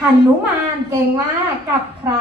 หันุมานเก่งมากกับใคร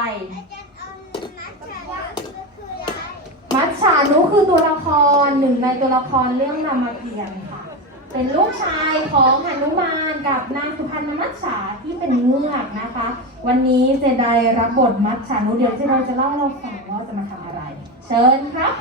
มัจฉานุคือตัวละครหนึ่งในตัวละครเรื่องรามเกียรติ์ค่ะ เป็นลูกชายของหนุมานกับนางสุพรรณมัจฉาที่เป็นเงือกนะคะ วันนี้เจไดรับบทมัจฉานุเดี๋ยวเจไดจะเล่าเราฟังว่าจะมาทำอะไร เชิญครับ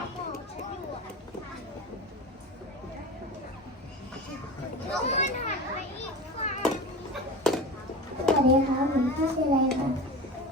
สวัสดีครับ ผมชื่อเจไรครับ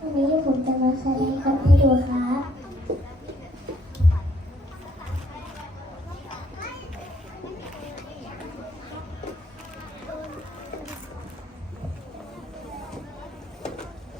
วันนี้ผมจะมาแสดงคลิปให้ดูครับ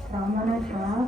พร้อมแล้วนะครับ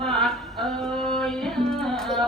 บาทเอ่ย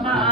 บา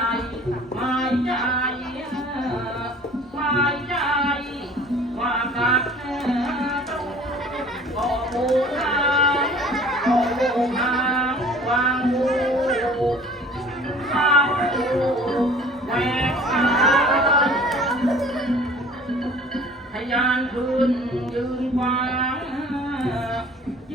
ลิ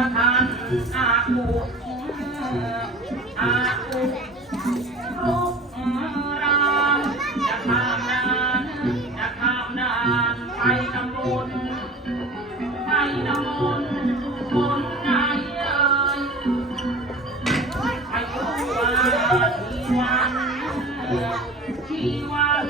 ท่านอาคุอาคุรูปรามจะทำนานจะทำนานไปตำบลไปตำบลบนไหนเอ่ยไปรู้ว่าที่วันที่วัน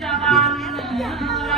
จะบันอไร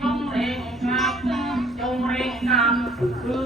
จงเร่งกลับจงเร่งกลับคืน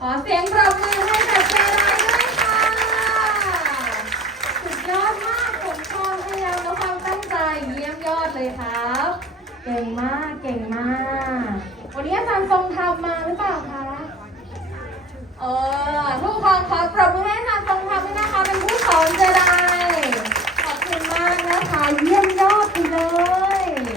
ขอเสียงปรบมือให้กับเจไดด้วยค่ะ สุดยอดมากผมชอบพยายามและความตั้งใจเยี่ยมยอดเลยครับ เก่งมาก เก่งมาก วันนี้อาจารย์ทรงทำมาหรือเปล่าคะ เออผู้ปกครองขอปรบมือให้อาจารย์ทรงทำด้วยนะคะเป็น